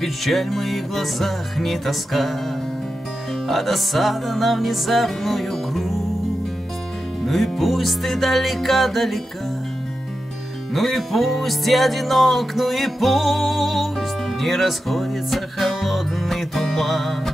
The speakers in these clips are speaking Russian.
печаль в моих глазах, не тоска, А досада на внезапную грусть. Ну и пусть ты далека-далека, Ну и пусть я одинок, ну и пусть Не расходится холодный туман.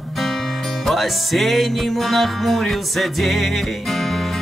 По-осеннему нахмурился день,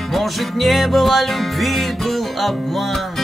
Может, не было любви, был обман,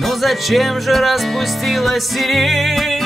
Но зачем же распустилась сирень?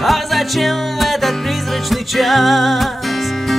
А зачем в этот призрачный час,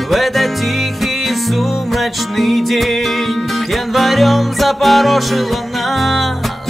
В этот тихий сумрачный день? Январем запорошила нас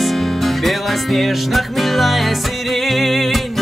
Белоснежно хмельная сирень.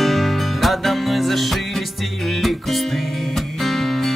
Надо мной зашелестели кусты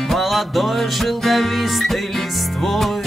Молодой шелковистой листвой.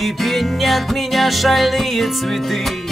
И пьянят меня шальные цветы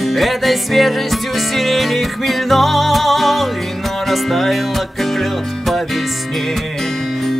Этой свежестью сирени хмельной Но растаяла, как лед по весне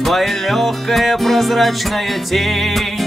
Твоя легкая прозрачная тень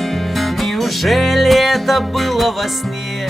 Неужели это было во сне?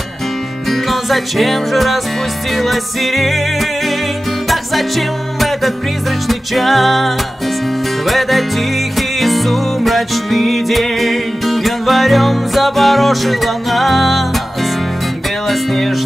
Но зачем же распустилась сирень? Так зачем в этот призрачный час? В этот тихий сумрачный день Январем запорошила нас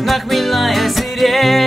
волнах мильная сирена.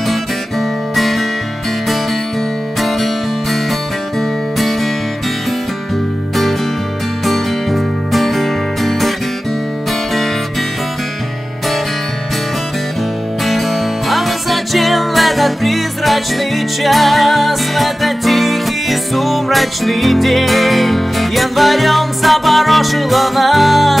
Белоснежно-хмельная сирень этот призрачный час, в этот тихий сумрачный день. Январем запорошила нас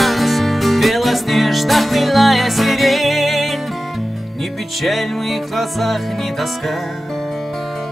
белоснежно-хмельная сирень. Ни печаль в моих глазах, ни тоска,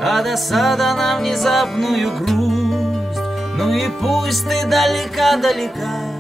а досада на внезапную грусть. Ну и пусть ты далека-далека,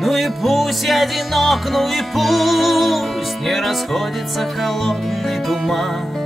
ну и пусть я одинок, ну и пусть Не расходится холодный туман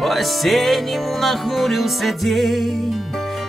по-осеннему нахмурился день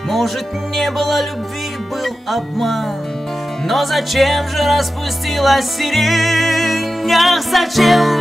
Может, не было любви, был обман Но зачем же распустилась сирень? Ах, зачем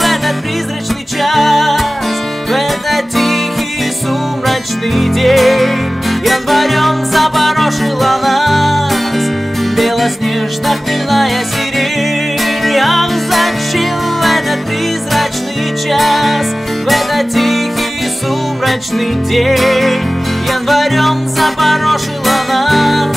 призрачный час В этот тихий сумрачный день. Январем запорошила нас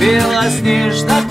Белоснежно